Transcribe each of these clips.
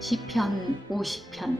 시편 50편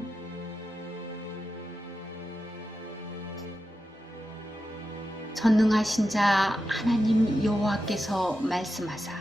전능하신 자 하나님 여호와께서 말씀하사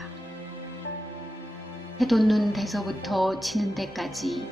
해돋는 데서부터 지는 데까지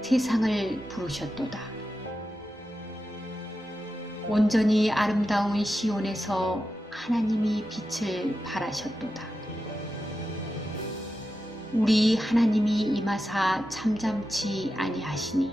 세상을 부르셨도다. 온전히 아름다운 시온에서 하나님이 빛을 발하셨도다. 우리 하나님이 임하사 잠잠치 아니하시니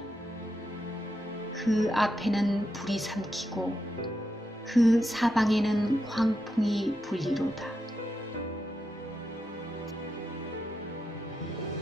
그 앞에는 불이 삼키고 그 사방에는 광풍이 불리로다.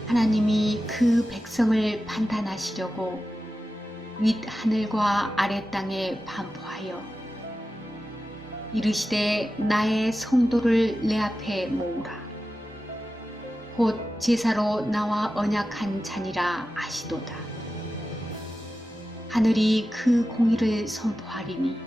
하나님이 그 백성을 판단하시려고 윗 하늘과 아래 땅에 반포하여 이르시되 나의 성도를 내 앞에 모으라. 곧 제사로 나와 언약한 자니라 하시도다. 하늘이 그 공의를 선포하리니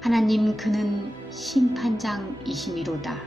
하나님 그는 심판장이시미로다.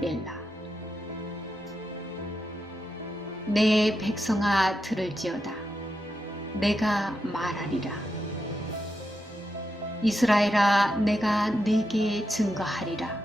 멜라. 내 백성아 들을지어다. 내가 말하리라. 이스라엘아 내가 내게 증거하리라.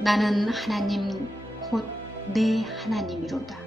나는 하나님 곧 내 하나님이로다.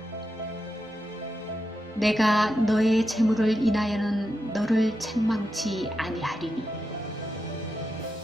내가 너의 재물을 인하여는 너를 책망치 아니하리니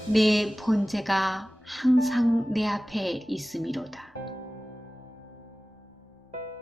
내 번제가 항상 내 앞에 있음이로다.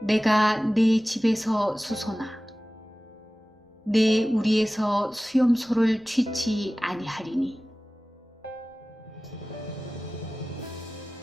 내가 내 집에서 수소나 내 우리에서 수염소를 취치 아니하리니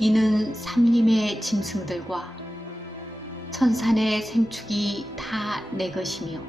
이는 삼림의 짐승들과 천산의 생축이 다 내 것이며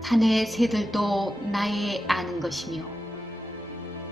산의 새들도 나의 아는 것이며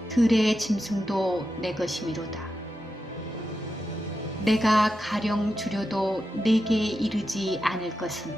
들의 짐승도 내 것이미로다. 내가 가령 줄여도 내게 이르지 않을 것은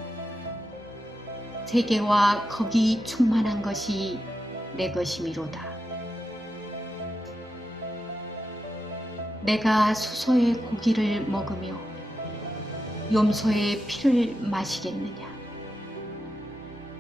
세계와 거기 충만한 것이 내 것이미로다. 내가 수소의 고기를 먹으며 염소의 피를 마시겠느냐?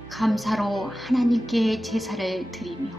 감사로 하나님께 제사를 드리며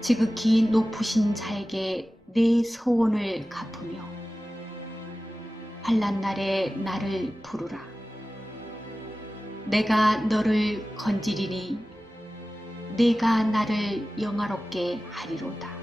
지극히 높으신 자에게 내 소원을 갚으며 환란 날에 나를 부르라. 내가 너를 건지리니 내가 나를 영화롭게 하리로다.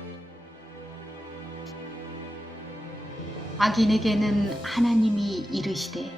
악인에게는 하나님이 이르시되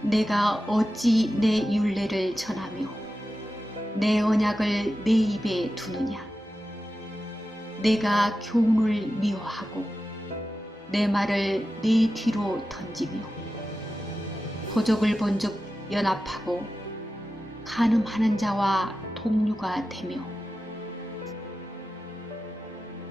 내가 어찌 내 율례를 전하며 내 언약을 내 입에 두느냐? 내가 교훈을 미워하고 내 말을 내 뒤로 던지며 도적을 본즉 연합하고 간음하는 자와 동류가 되며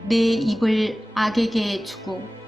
내 입을 악에게 주고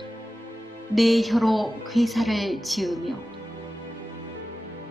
내 혀로 괴사를 지으며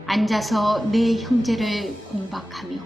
앉아서 내 형제를 공박하며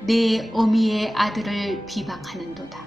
내 어미의 아들을 비방하는도다.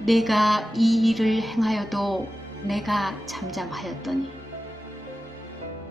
내가 이 일을 행하여도 내가 잠잠하였더니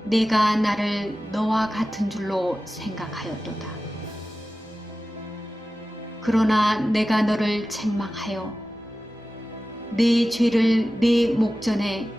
내가 나를 너와 같은 줄로 생각하였도다. 그러나 내가 너를 책망하여 내 죄를 내 목전에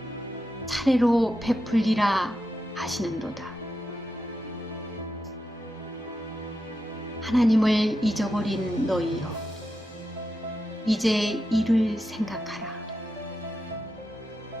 차례로 베풀리라 하시는도다. 하나님을 잊어버린 너희여, 이제 이를 생각하라.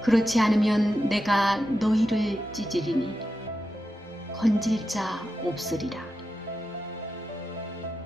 그렇지 않으면 내가 너희를 찢으리니 건질 자 없으리라.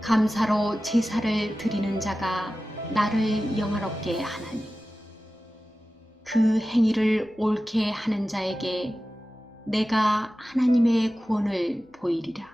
감사로 제사를 드리는 자가 나를 영화롭게 하나니 그 행위를 옳게 하는 자에게 내가 하나님의 구원을 보이리라.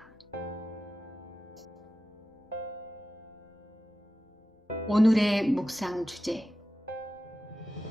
오늘의 묵상 주제.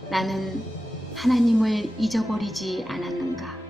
나는 하나님을 잊어버리지 않았는가?